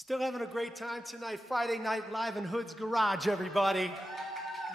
Still having a great time tonight, Friday night live in Hood's Garage, everybody.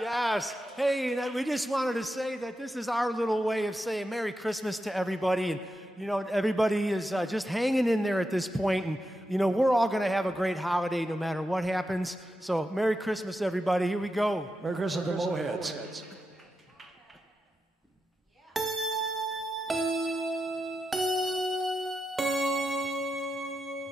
Yes. Hey, we just wanted to say that this is our little way of saying Merry Christmas to everybody. And, you know, everybody is uh, just hanging in there at this point, And, you know, we're all going to have a great holiday no matter what happens. So, Merry Christmas, everybody. Here we go. Merry Christmas to Moheads.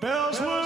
Bells will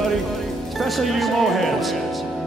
everybody, especially you Moheads.